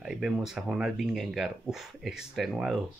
Ahí vemos a Jonas Vingegaard, uff, extenuado.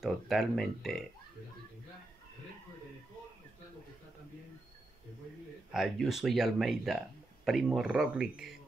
Totalmente. Ayuso y Almeida, Primo Roglic.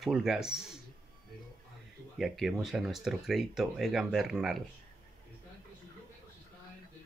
Fulgas. Y aquí vemos a nuestro crédito Egan Bernal.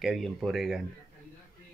Qué bien por Egan.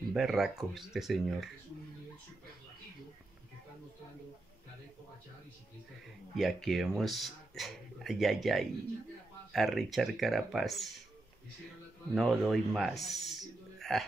Berraco este señor. Y aquí vemos ay, ay, ay, a Richard Carapaz. No doy más. Ah,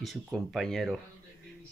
y su compañero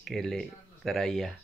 que le traía.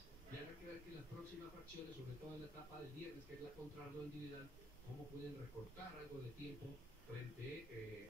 cómo pueden recortar algo de tiempo frente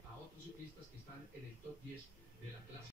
están en el top 10 de la clase.